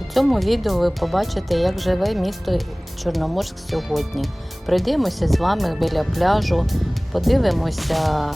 У цьому відео ви побачите, як живе місто Чорноморськ сьогодні. Пройдемося з вами біля пляжу, подивимося,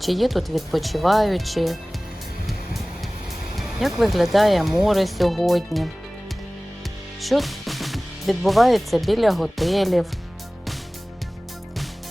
чи є тут відпочиваючі, як виглядає море сьогодні, що відбувається біля готелів.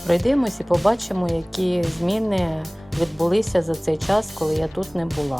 Пройдемось і побачимо, які зміни відбулися за цей час, коли я тут не була.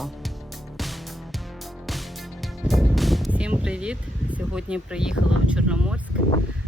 Привіт! Сьогодні приїхала у Чорноморськ.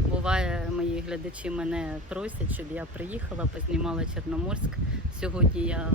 Буває, мої глядачі мене просять, щоб я приїхала, познімала Чорноморськ. Сьогодні я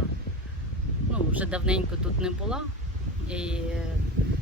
ну, вже давненько тут не була. І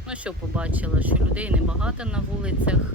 ну, що побачила, що людей небагато на вулицях,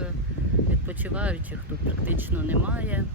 відпочиваючих тут практично немає.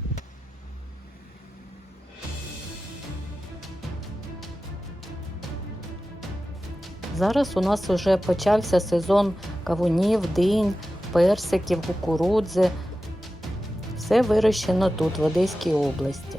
Зараз у нас вже почався сезон кавунів, динь, персиків, кукурудзи. Все вирощено тут, в Одеській області.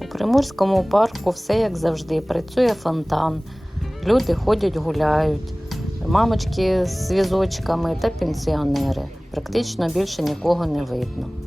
У Приморському парку все як завжди. Працює фонтан, люди ходять, гуляють, мамочки з візочками та пенсіонери. Практично більше нікого не видно.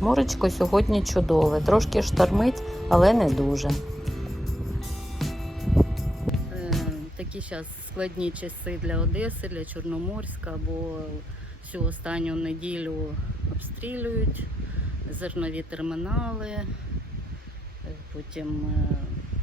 Моречко сьогодні чудове, трошки штормить, але не дуже. Е, Такі зараз складні часи для Одеси, для Чорноморська, бо всю останню неділю обстрілюють зернові термінали, е, потім е,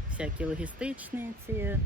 всякі логістичні ці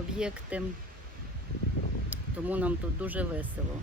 об'єкти. Тому нам тут дуже весело.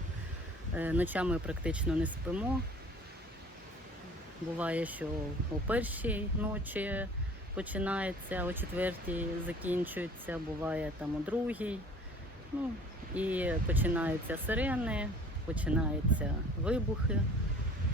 Е, Ночами практично не спимо. Буває, що о першій ночі починається, о четвертій закінчується, буває там о другій. Ну, і починаються сирени, починаються вибухи,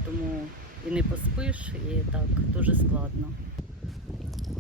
тому і не поспиш, і так дуже складно.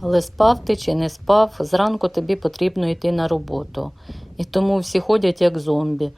Але спав ти чи не спав, зранку тобі потрібно йти на роботу. І тому всі ходять як зомбі.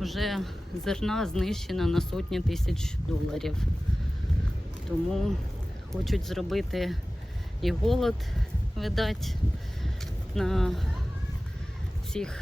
Вже зерна знищена на сотні тисяч доларів. Тому хочуть зробити і голод, видать, на всіх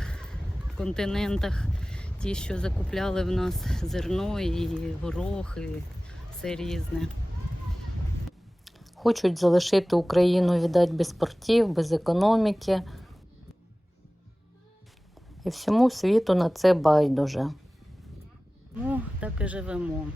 континентах. Ті, що закупляли в нас зерно і горох, і все різне. Хочуть залишити Україну, віддати без портів, без економіки. І всьому світу на це байдуже. Ну, так і живемо.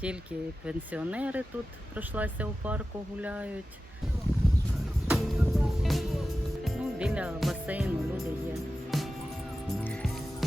Тільки пенсіонери тут пройшлася у парку, гуляють. Ну, біля басейну люди є.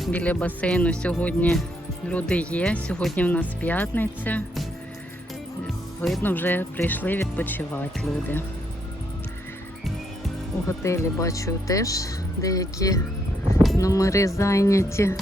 Біля басейну сьогодні люди є. Сьогодні в нас п'ятниця. Видно, вже прийшли відпочивати люди. У готелі бачу теж деякі номери зайняті.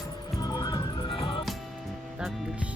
Так більш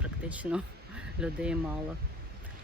практично людей мало.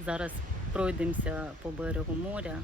Зараз пройдемося по берегу моря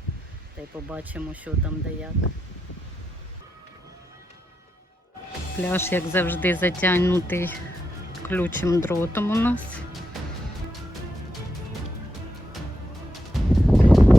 та й побачимо, що там де як. Пляж, як завжди, затягнутий ключим дротом у нас.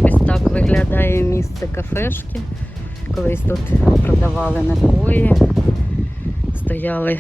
Ось так виглядає місце кафешки. Колись тут продавали напої, стояли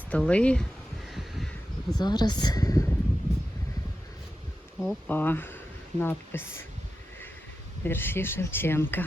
столи. Зараз опа, надпис вірші Шевченка.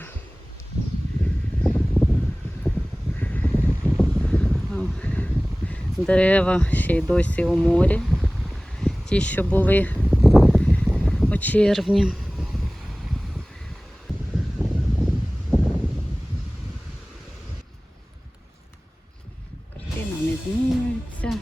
Дерева ще й досі у морі. Ті, що були у червні. Не змінюється.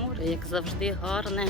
Море, як завжди, гарне.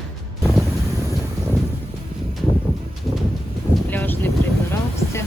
Пляж не прибирався.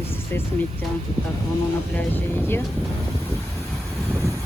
Ось все сміття. Так воно на пляжі і є.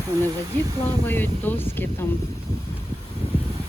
Вони в воді плавають, доски там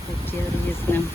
такі різні.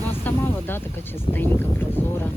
Ну а сама вода така чистенька, прозора.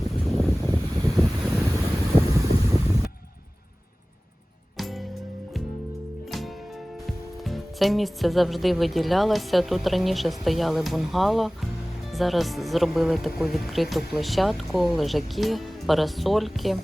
Це місце завжди виділялося. Тут раніше стояли бунгало. Зараз зробили таку відкриту площадку, лежаки, парасольки.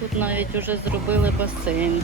Тут навіть вже зробили басейн.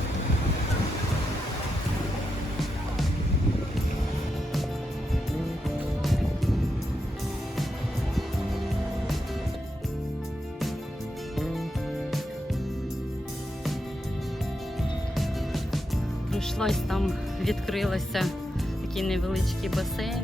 Прийшлась там, відкрилася такий невеличкий басейн,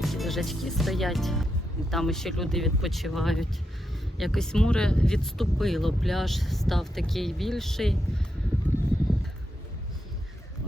такі лежачки стоять, і там ще люди відпочивають. Якось море відступило, пляж став такий більший.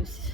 Ось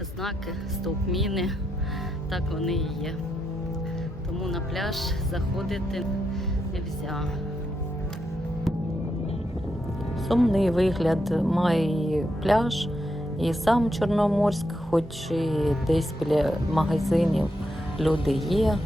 знаки, стовпміни, так вони і є. Тому на пляж заходити не можна. Сумний вигляд має пляж, і сам Чорноморськ, хоч і десь біля магазинів люди є,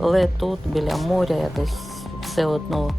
але тут біля моря якось все одно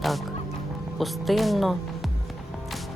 так пустинно.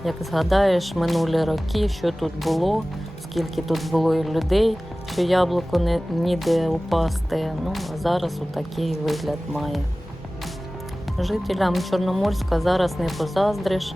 Як згадаєш минулі роки, що тут було, скільки тут було і людей, що яблуко не, ніде упасти. Ну, а зараз отакий вигляд має. Жителям Чорноморська зараз не позаздриш,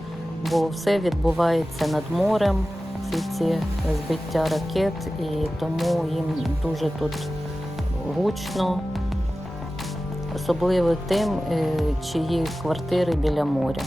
бо все відбувається над морем, всі ці збиття ракет, і тому їм дуже тут гучно, особливо тим, е, чиї квартири біля моря.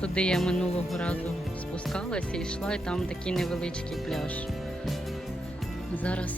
Туди я минулого разу спускалася і йшла, і там такий невеличкий пляж. Зараз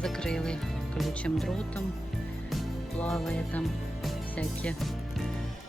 закрили колючим дротом, плаває там всякі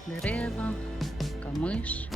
дерева, камиш.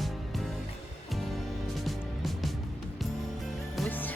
Ось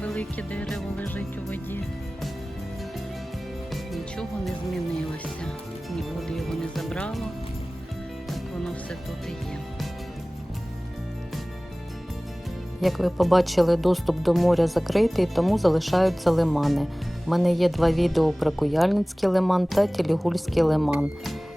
велике дерево лежить у воді. Нічого не змінилося, нікуди його не забрало. Так воно все тут і є. Як ви побачили, доступ до моря закритий, тому залишаються лимани. У мене є два відео про Куяльницький лиман та Тілігульський лиман.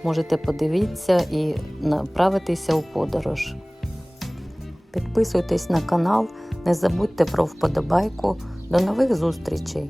Можете подивитися і направитися у подорож. Підписуйтесь на канал, не забудьте про вподобайку. До нових зустрічей!